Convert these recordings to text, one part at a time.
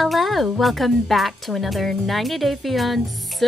Hello, welcome back to another 90 Day Fiance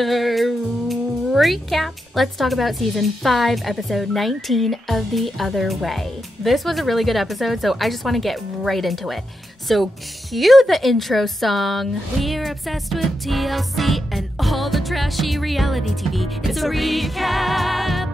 recap. Let's talk about season 5, episode 19 of The Other Way. This was a really good episode, so I just want to get right into it. So, cue the intro song. We're obsessed with TLC and all the trashy reality TV. It's, a, recap.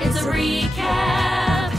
It's a recap.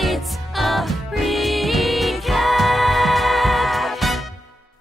It's a recap.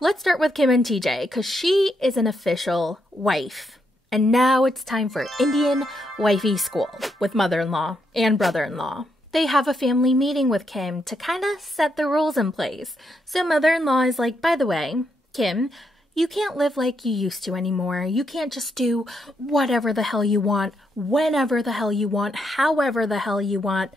Let's start with Kim and TJ because she is an official wife. And now it's time for Indian wifey school with mother in law and brother in law. They have a family meeting with Kim to kind of set the rules in place. So mother in law is like, by the way, Kim, you can't live like you used to anymore. You can't just do whatever the hell you want, whenever the hell you want, however the hell you want.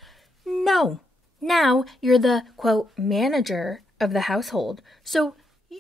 No. Now you're the quote manager of the household. So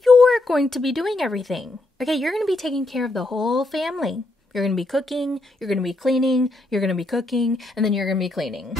you're going to be doing everything. Okay, you're going to be taking care of the whole family. You're going to be cooking, you're going to be cleaning, you're going to be cooking, and then you're going to be cleaning.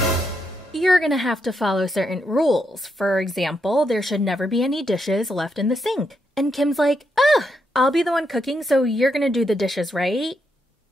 You're going to have to follow certain rules. For example, there should never be any dishes left in the sink. And Kim's like, "Ugh, I'll be the one cooking, so you're going to do the dishes, right?"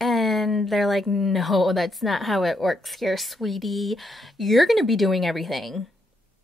And they're like, no, that's not how it works here, sweetie. You're going to be doing everything.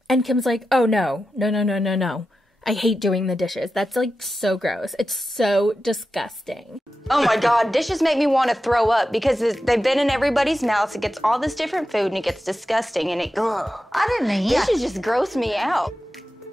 And Kim's like, oh, no, no, no, no, no, no. I hate doing the dishes. That's like so gross. It's so disgusting. Oh my god, dishes make me want to throw up because they've been in everybody's mouths. It gets all this different food and it gets disgusting and it. Ugh. अरे नहीं Dishes just gross me out.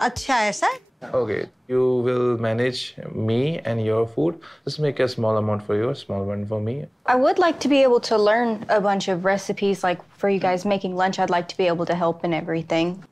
अच्छा ऐसा है Okay, you will manage me and your food. Just make a small amount for you, a small one for me. I would like to be able to learn a bunch of recipes, like for you guys making lunch. I'd like to be able to help in everything.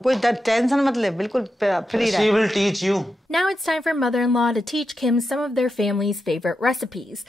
That. She will teach you. Now it's time for mother-in-law to teach Kim some of their family's favorite recipes,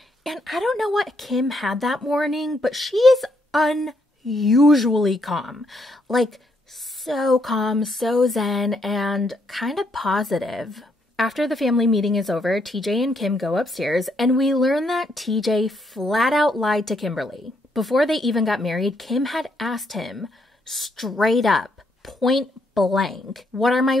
and I don't know what Kim had that morning, but she is unusually calm, like so calm, so zen, and kind of positive. After the family meeting is over, TJ and Kim go upstairs, and we learn that TJ flat out lied to Kimberly. Before they even got married, Kim had asked him straight up, point blank, what are my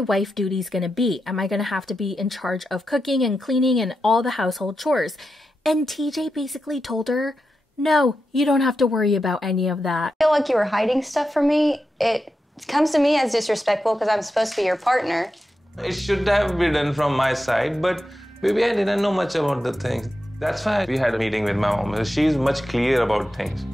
wife duties going to be? Am I going to have to be in charge of cooking and cleaning and all the household chores? And TJ basically told her, no, you don't have to worry about any of that. I feel like you were hiding stuff from me. It comes to me as disrespectful because I'm supposed to be your partner. It should have been done from my side, but maybe I didn't know much about the things. That's why we had a meeting with my mom. She's much clear about things.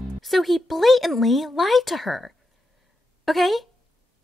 So he blatantly lied to her. Okay?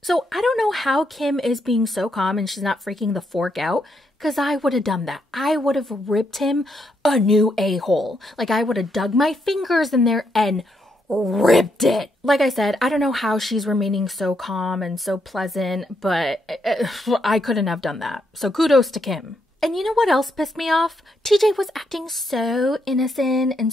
So I don't know how Kim is being so calm and she's not freaking the fork out because I would have done that. I would have ripped him a new a hole. Like I would have dug my fingers in there and ripped it. Like I said, I don't know how she's remaining so calm and so pleasant, but uh, I couldn't have done that. So kudos to Kim. And you know what else pissed me off? TJ was acting so innocent and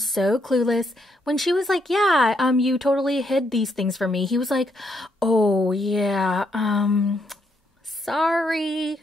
so clueless when she was like, "Yeah, um you totally hid these things from me." He was like, "Oh, yeah. Um sorry."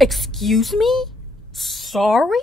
Excuse me? Sorry?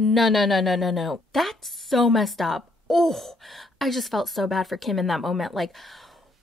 No, no, no, no, no, no. That's so messed up. Oh, I just felt so bad for Kim in that moment. Like,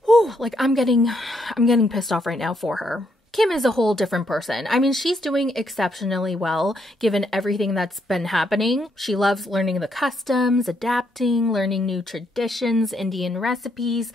oh, like I'm getting, I'm getting pissed off right now for her. Kim is a whole different person. I mean, she's doing exceptionally well given everything that's been happening. She loves learning the customs, adapting, learning new traditions, Indian recipes.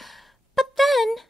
But then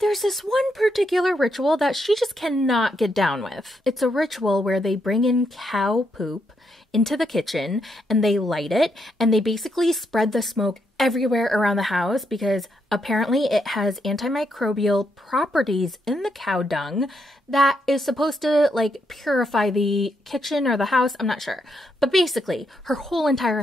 there's this one particular ritual that she just cannot get down with. It's a ritual where they bring in cow poop into the kitchen and they light it and they basically spread the smoke everywhere around the house because apparently it has antimicrobial properties in the cow dung that is supposed to like purify the kitchen or the house. I'm not sure. But basically, her whole entire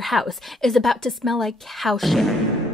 house is about to smell like cow shit.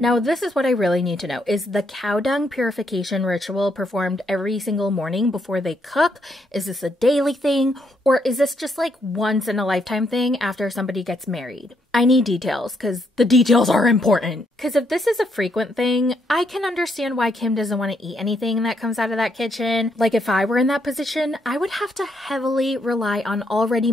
Now, this is what I really need to know. Is the cow dung purification ritual performed every single morning before they cook? Is this a daily thing? Or is this just like once in a lifetime thing after somebody gets married? I need details because the details are important. Because if this is a frequent thing, I can understand why Kim doesn't want to eat anything that comes out of that kitchen. Like if I were in that position, I would have to heavily rely on already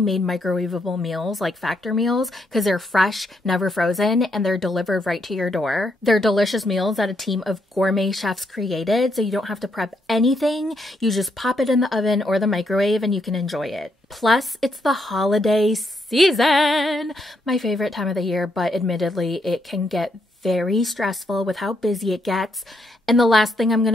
made microwavable meals like factor meals because they're fresh, never frozen, and they're delivered right to your door. They're delicious meals that a team of gourmet chefs created, so you don't have to prep anything. You just pop it in the oven or the microwave and you can enjoy it. Plus, it's the holiday season, my favorite time of the year, but admittedly, it can get very stressful with how busy it gets. And the last thing I'm going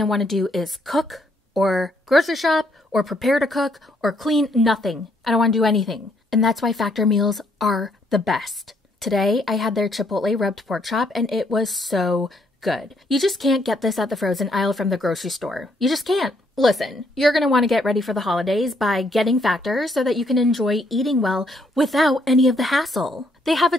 to want to do is cook or grocery shop or prepare to cook or clean. Nothing. I don't want to do anything. And that's why factor meals are the best. Today, I had their chipotle rubbed pork chop and it was so good. You just can't get this at the frozen aisle from the grocery store. You just can't. Listen, you're going to want to get ready for the holidays by getting Factor so that you can enjoy eating well without any of the hassle. They have a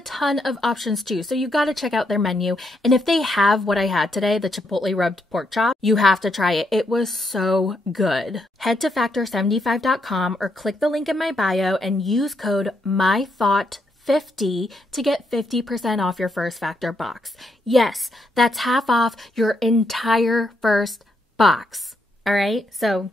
ton of options too, so you got to check out their menu. And if they have what I had today, the Chipotle rubbed pork chop, you have to try it. It was so good. Head to factor75.com or click the link in my bio and use code MYTHOT 50 to get 50% off your first factor box. Yes, that's half off your entire first box. All right, so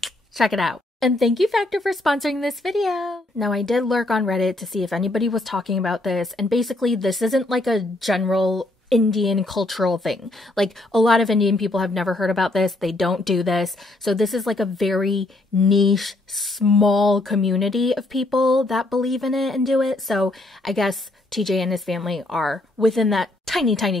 check it out. And thank you, Factor, for sponsoring this video. Now, I did lurk on Reddit to see if anybody was talking about this, and basically, this isn't like a general Indian cultural thing. Like a lot of Indian people have never heard about this. They don't do this. So this is like a very niche, small community of people that believe in it and do it. So I guess TJ and his family are within that tiny, tiny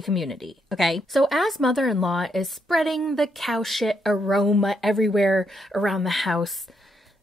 community. Okay. So as mother in law is spreading the cow shit aroma everywhere around the house,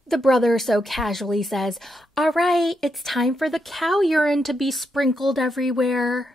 the brother so casually says, All right, it's time for the cow urine to be sprinkled everywhere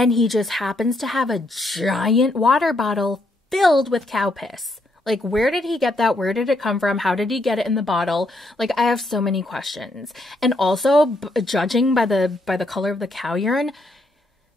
and he just happens to have a giant water bottle filled with cow piss. Like, where did he get that? Where did it come from? How did he get it in the bottle? Like, I have so many questions. And also, b- judging by the by the color of the cow urine,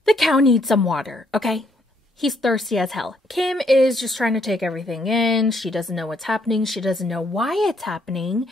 the cow needs some water. Okay, he's thirsty as hell. Kim is just trying to take everything in. She doesn't know what's happening. She doesn't know why it's happening.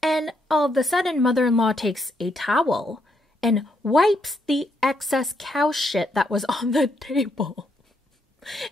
And all of a sudden, mother-in-law takes a towel and wipes the excess cow shit that was on the table.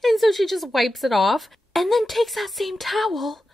And so she just wipes it off and then takes that same towel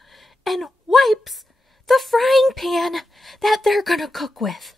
and wipes the frying pan that they're gonna cook with.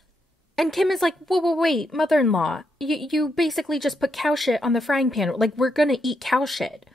And Kim is like, whoa, whoa, wait, mother in law, you, you basically just put cow shit on the frying pan. Like, we're gonna eat cow shit.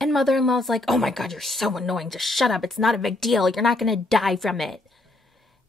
And mother in law's like, oh my god, you're so annoying. Just shut up. It's not a big deal. You're not gonna die from it.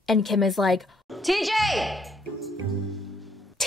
And Kim is like, TJ!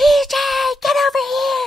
TJ, get over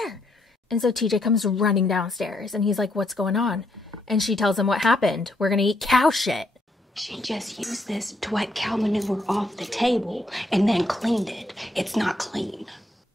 here. And so TJ comes running downstairs and he's like, What's going on? And she tells him what happened. We're going to eat cow shit. She just used this to wipe cow manure off the table and then cleaned it. It's not clean.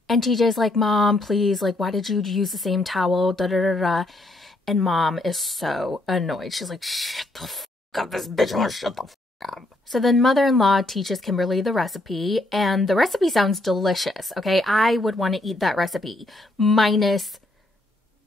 And TJ's like, Mom, please, like, why did you use the same towel? Da da da da. And mom is so annoyed. She's like, Shut the fuck up. This bitch won't shut the fuck So then mother in law teaches Kimberly the recipe, and the recipe sounds delicious. Okay. I would want to eat that recipe, minus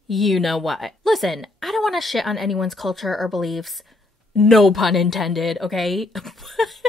you know what. Listen, I don't want to shit on anyone's culture or beliefs. No pun intended, okay?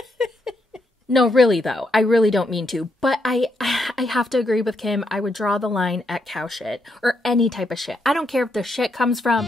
no, really though. I really don't mean to. But I I have to agree with Kim. I would draw the line at cow shit or any type of shit. I don't care if the shit comes from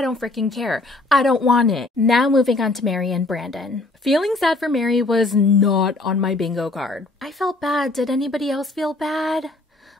I don't freaking care. I don't want it. Now moving on to Mary and Brandan. Feeling sad for Mary was not on my bingo card. I felt bad. Did anybody else feel bad?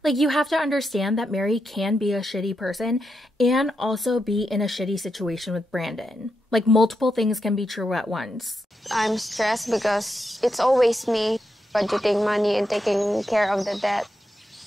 Like, you have to understand that Mary can be a shitty person and also be in a shitty situation with Brandan. Like, multiple things can be true at once. I'm stressed because it's always me budgeting money and taking care of the debt.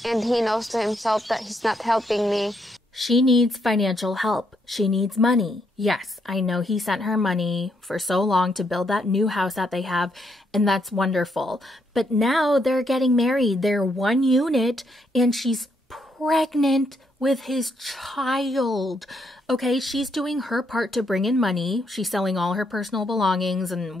And he knows to himself that he's not helping me. She needs financial help. She needs money. Yes, I know he sent her money for so long to build that new house that they have, and that's wonderful. But now they're getting married. They're one unit, and she's pregnant with his child. Okay, she's doing her part to bring in money. She's selling all her personal belongings and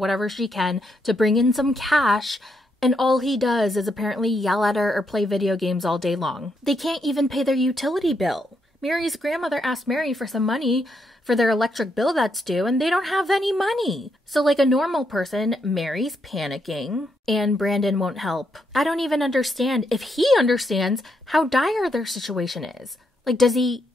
whatever she can to bring in some cash. And all he does is apparently yell at her or play video games all day long. They can't even pay their utility bill. Mary's grandmother asked Mary for some money for their electric bill that's due, and they don't have any money. So, like a normal person, Mary's panicking, and Brandan won't help. I don't even understand if he understands how dire their situation is. Like, does he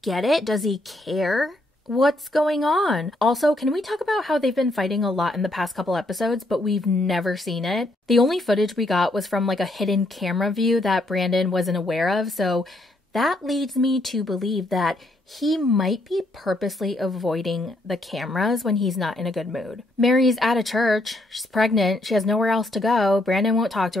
get it? Does he care? What's going on? Also, can we talk about how they've been fighting a lot in the past couple episodes, but we've never seen it? The only footage we got was from like a hidden camera view that Brandan wasn't aware of, so that leads me to believe that he might be purposely avoiding the cameras when he's not in a good mood. Mary's at a church. She's pregnant. She has nowhere else to go. Brandan won't talk to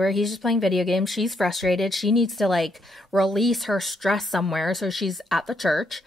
her. He's just playing video games. She's frustrated. She needs to like release her stress somewhere. So she's at the church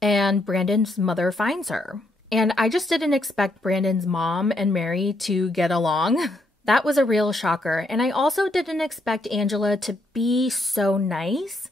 and Brandan's mother finds her. And I just didn't expect Brandan's mom and Mary to get along. That was a real shocker. And I also didn't expect Angela to be so nice.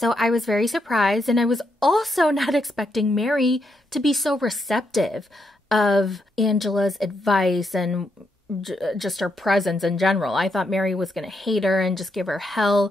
So I was very surprised, and I was also not expecting Mary to be so receptive of Angela's advice and just her presence in general. I thought Mary was going to hate her and just give her hell,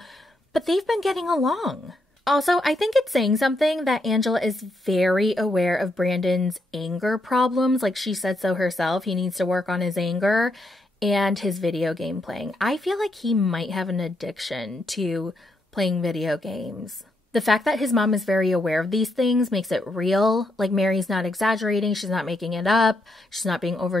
but they've been getting along. Also, I think it's saying something that Angela is very aware of Brandan's anger problems. Like she said so herself, he needs to work on his anger and his video game playing. I feel like he might have an addiction to playing video games. The fact that his mom is very aware of these things makes it real. Like Mary's not exaggerating, she's not making it up, she's not being over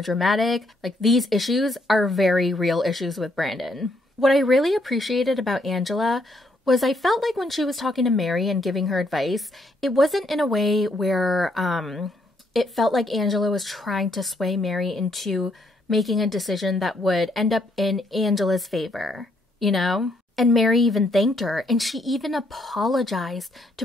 dramatic. Like these issues are very real issues with Brandan. What I really appreciated about Angela was I felt like when she was talking to Mary and giving her advice, it wasn't in a way where um it felt like Angela was trying to sway Mary into making a decision that would end up in Angela's favor, you know? And Mary even thanked her, and she even apologized to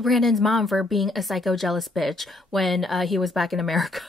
Brandan's mom for being a psycho jealous bitch when uh, he was back in America.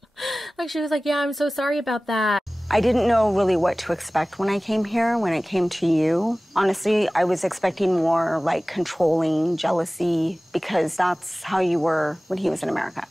like, she was like, Yeah, I'm so sorry about that. I didn't know really what to expect when I came here, when it came to you. Honestly, I was expecting more like controlling, jealousy, because that's how you were when he was in America.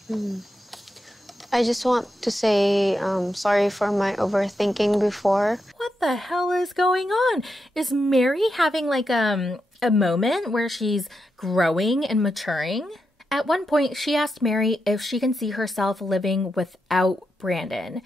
I just want to say um, sorry for my overthinking before. What the hell is going on? Is Mary having like um a moment where she's growing and maturing? At one point, she asked Mary if she can see herself living without Brandan.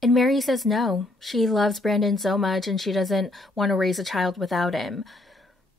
And Mary says no. She loves Brandan so much and she doesn't want to raise a child without him.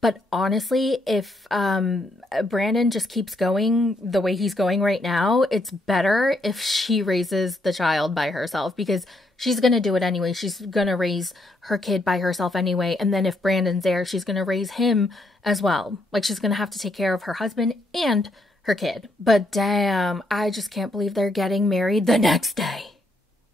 But honestly, if um, Brandan just keeps going the way he's going right now, it's better if she raises the child by herself because she's going to do it anyway. She's going to raise her kid by herself anyway. And then if Brandan's there, she's going to raise him as well. Like she's going to have to take care of her husband and her kid. But damn, I just can't believe they're getting married the next day.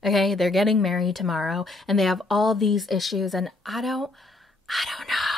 Okay, they're getting married tomorrow and they have all these issues and I don't I don't know.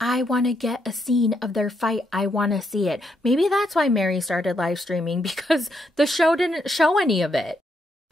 I want to get a scene of their fight. I want to see it. Maybe that's why Mary started live streaming because the show didn't show any of it.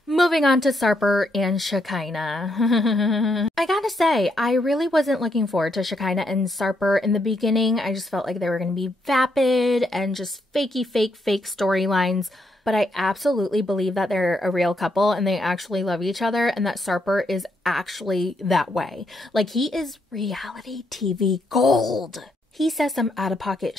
Moving on to Sarper and Shekinah. I gotta say, I really wasn't looking forward to Shekinah and Sarper in the beginning. I just felt like they were gonna be vapid and just fakey, fake, fake storylines. But I absolutely believe that they're a real couple and they actually love each other and that Sarper is actually that way. Like, he is reality TV gold. He says some out of pocket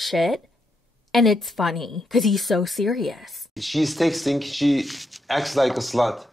shit and it's funny because he's so serious. She's texting, she acts like a slut.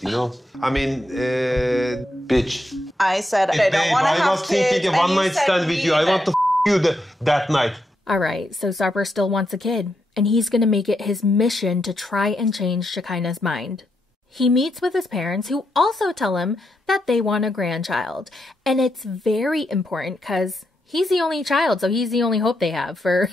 You know? I mean, uh, bitch. I said I don't want to have I have was kids. thinking a one night stand with you. I want to neither. f- you the, that night. All right, so Sarper still wants a kid, and he's going to make it his mission to try and change Shekinah's mind. He meets with his parents, who also tell him that they want a grandchild. And it's very important because he's the only child, so he's the only hope they have for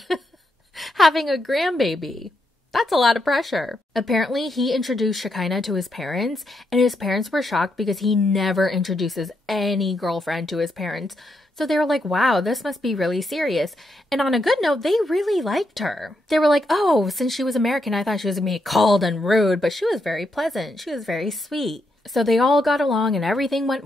having a grandbaby. That's a lot of pressure. Apparently, he introduced Shekinah to his parents, and his parents were shocked because he never introduces any girlfriend to his parents. So they were like, wow, this must be really serious. And on a good note, they really liked her. They were like, oh, since she was American, I thought she was gonna be cold and rude, but she was very pleasant. She was very sweet. So they all got along and everything went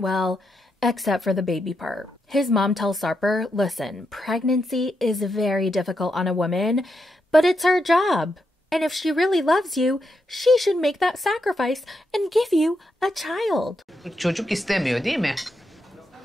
well, except for the baby part. His mom tells Sarper, listen, pregnancy is very difficult on a woman, but it's her job. And if she really loves you, she should make that sacrifice and give you a child. Çocuk istemiyor değil mi?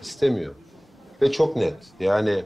İstemiyor. Ve çok net. Yani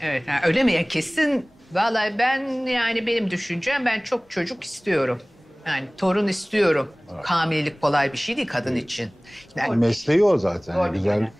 Evet, ha, öyle mi? Ya kesin. Vallahi ben yani benim düşüncem ben çok çocuk istiyorum. Yani torun istiyorum. Hamilelik kolay bir şey değil kadın için. Yani Mesleği o zaten. Güzel.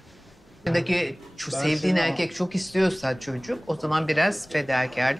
Buradaki şu sevdiğin erkek çok istiyorsa çocuk o zaman biraz fedakar.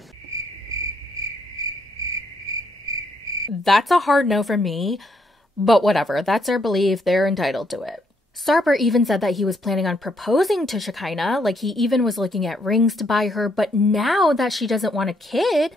That's a hard no from me, but whatever. That's their belief. They're entitled to it. Sarper even said that he was planning on proposing to Shekinah, like he even was looking at rings to buy her, but now that she doesn't want a kid,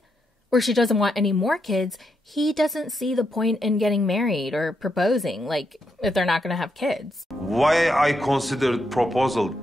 or she doesn't want any more kids, he doesn't see the point in getting married or proposing, like if they're not going to have kids. Why I consider proposal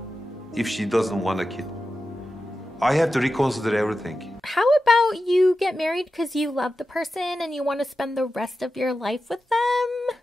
if she doesn't want a kid? I have to reconsider everything. How about you get married because you love the person and you want to spend the rest of your life with them?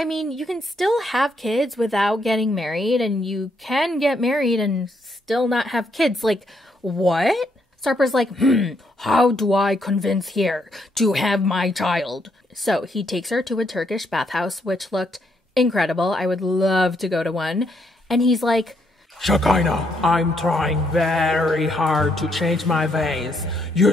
I mean, you can still have kids without getting married, and you can get married and still not have kids. Like, what? Sarper's like, hmm, how do I convince here to have my child? So he takes her to a Turkish bathhouse, which looked incredible. I would love to go to one. And he's like, Shekinah, I'm trying very hard to change my ways. You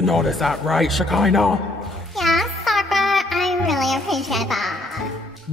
notice that, right, Shekinah?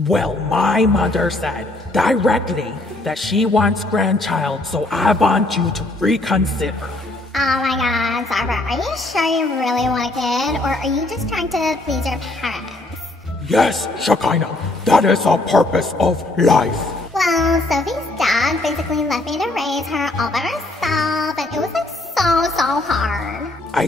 Well, my mother said directly that she wants grandchild, so I want you to reconsider. Oh my god, Sarper, are you sure you really want a kid, or are you just trying to please your parents? Yes, Shekinah, that is the purpose of life. Well, Sophie's dad basically left me to raise her all by myself, and it was like so, so hard. I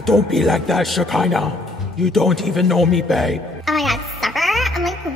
don't be like that, Shekinah. You don't even know me, babe.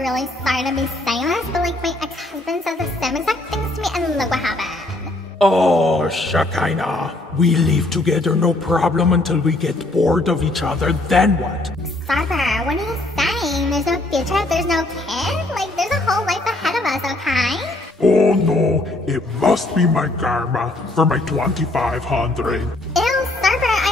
Really sorry to be saying this, but like my ex-husband said the same exact things to me, and look what happened. Oh, Shekinah. We live together no problem until we get bored of each other, then what? Sarper, what are you saying? There's no future, there's no kid? Like, there's a whole life ahead of us, okay? Oh no, it must be my karma for my 2500.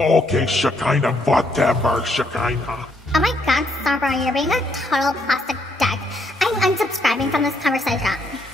Okay, Shekinah, whatever, Shekinah. Oh my god, Sarper, you're being a total plastic dick. I'm unsubscribing from this conversation.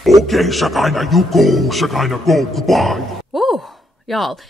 Okay, Shekinah, you go, Shekinah, go, goodbye. Ooh, y'all,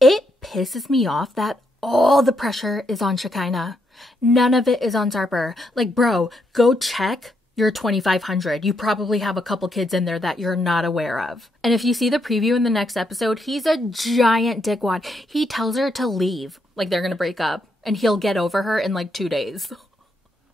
it pisses me off that all the pressure is on Shekinah. None of it is on Sarper. Like, bro, go check your 2500. You probably have a couple kids in there that you're not aware of. And if you see the preview in the next episode, he's a giant dickwad. He tells her to leave, like they're gonna break up, and he'll get over her in like two days.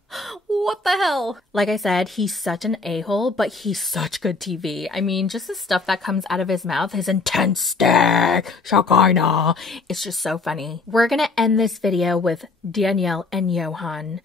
what the hell? Like I said, he's such an a hole, but he's such good TV. I mean, just the stuff that comes out of his mouth, his intense stare, it's just so funny. We're gonna end this video with Daniele and Yohan.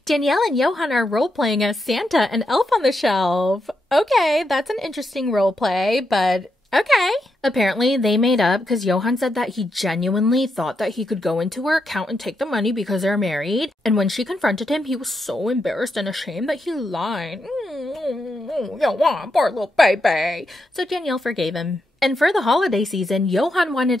Daniele and Yohan are role playing as Santa and Elf on the Shelf. Okay, that's an interesting role play, but Okay. Apparently, they made up because Yohan said that he genuinely thought that he could go into her account and take the money because they're married. And when she confronted him, he was so embarrassed and ashamed that he lied. Mm, Yohan, poor little baby. So Daniele forgave him. And for the holiday season, Yohan wanted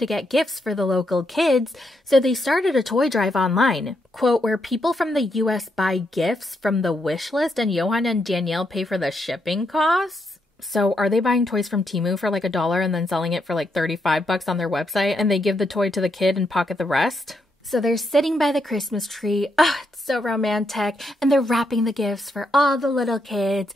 to get gifts for the local kids, so they started a toy drive online. Quote, where people from the US buy gifts from the wish list and Yohan and Daniele pay for the shipping costs. So are they buying toys from Temu for like a dollar and then selling it for like 35 bucks on their website and they give the toy to the kid and pocket the rest? So they're sitting by the Christmas tree. Oh, it's so romantic. And they're wrapping the gifts for all the little kids.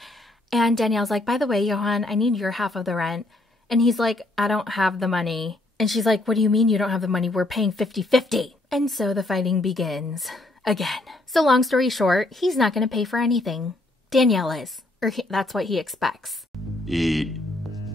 And Daniele's like, by the way, Yohan, I need your half of the rent. And he's like, I don't have the money. And she's like, what do you mean you don't have the money? We're paying 50 50. And so the fighting begins again. So long story short, he's not going to pay for anything. Daniele is. Or he, that's what he expects. Y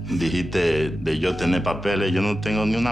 dijiste de yo tener papeles, yo no tengo ni una.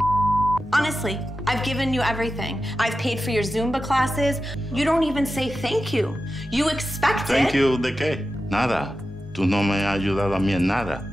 Honestly, I've given you everything. I've paid for your Zumba classes. You don't even say thank you. You expect Thank it. you de qué? Nada. Tú no me has ayudado a mí en nada.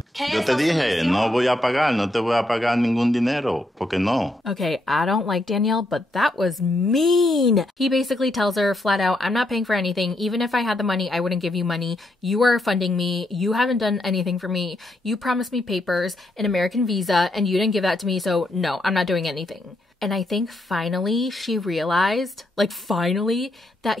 ¿Qué Yo te dije, no voy a pagar, no te voy a pagar ningún dinero, porque no. Okay, I don't like Daniele, but that was mean. He basically tells her flat out, I'm not paying for anything. Even if I had the money, I wouldn't give you money. You are funding me. You haven't done anything for me. You promised me papers, an American visa, and you didn't give that to me, so no, I'm not doing anything. And I think finally she realized, like finally, that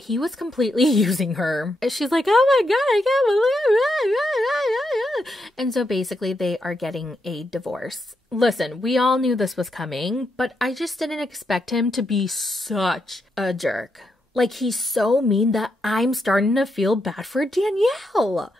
he was completely using her. And She's like, oh my God, I can't believe it. And so basically, they are getting a divorce. Listen, we all knew this was coming, but I just didn't expect him to be such a jerk. Like, he's so mean that I'm starting to feel bad for Daniele.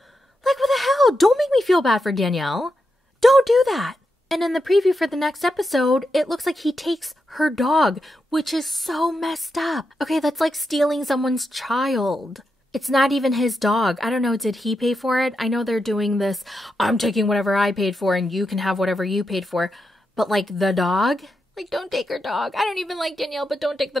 Like, what the hell? Don't make me feel bad for Daniele. Don't do that. And in the preview for the next episode, it looks like he takes her dog, which is so messed up. Okay, that's like stealing someone's child. It's not even his dog. I don't know, did he pay for it? I know they're doing this, I'm taking whatever I paid for and you can have whatever you paid for. But like the dog? Like, don't take her dog. I don't even like Daniele, but don't take the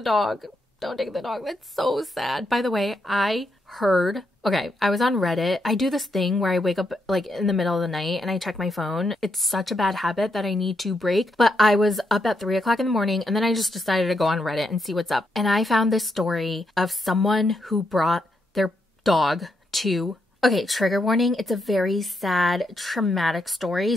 dog. Don't take the dog. That's so sad. By the way, I heard. Okay, I was on Reddit. I do this thing where I wake up like in the middle of the night and I check my phone. It's such a bad habit that I need to break. But I was up at three o'clock in the morning and then I just decided to go on Reddit and see what's up. And I found this story of someone who brought their dog to Okay, trigger warning. It's a very sad, traumatic story.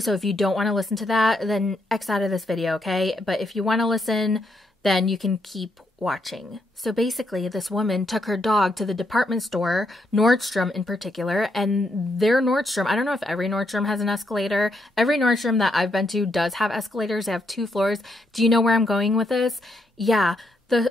So if you don't want to listen to that, then X out of this video, okay? But if you want to listen, then you can keep watching. So basically, this woman took her dog to the department store, Nordstrom in particular, and their Nordstrom, I don't know if every Nordstrom has an escalator. Every Nordstrom that I've been to does have escalators. They have two floors. Do you know where I'm going with this? Yeah, the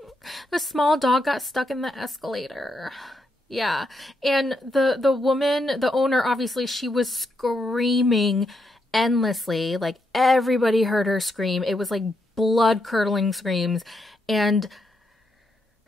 the small dog got stuck in the escalator. Yeah. And the the woman, the owner obviously she was screaming endlessly. Like everybody heard her scream. It was like blood-curdling screams and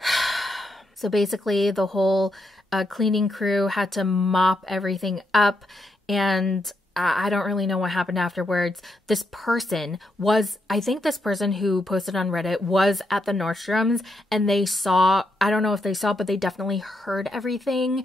so basically the whole uh, cleaning crew had to mop everything up and I don't really know what happened afterwards. This person was, I think this person who posted on Reddit was at the Nordstroms and they saw, I don't know if they saw, but they definitely heard everything.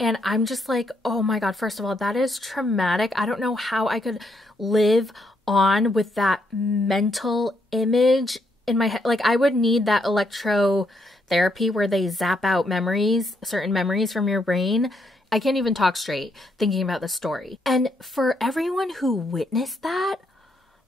And I'm just like, oh my God, first of all, that is traumatic. I don't know how I could live on with that mental image in my head. Like, I would need that electrotherapy where they zap out memories, certain memories from your brain I can't even talk straight thinking about the story. And for everyone who witnessed that,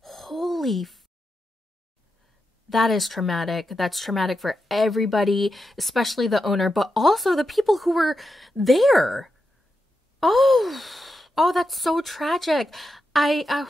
holy f- that is traumatic. That's traumatic for everybody, especially the owner, but also the people who were there. Oh, oh, that's so tragic. I, uh,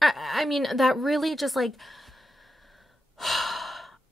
I, I mean, that really just like,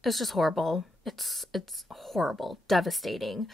it's just horrible. It's, it's horrible, devastating.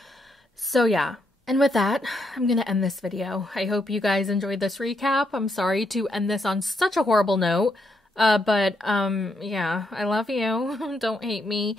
So yeah, and with that, I'm going to end this video. I hope you guys enjoyed this recap. I'm sorry to end this on such a horrible note. Uh, but, um, yeah, I love you. Don't hate me.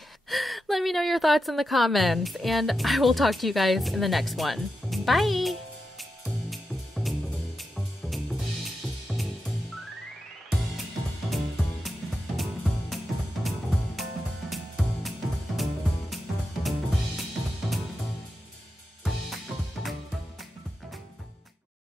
Let me know your thoughts in the comments, and I will talk to you guys in the next one. Bye!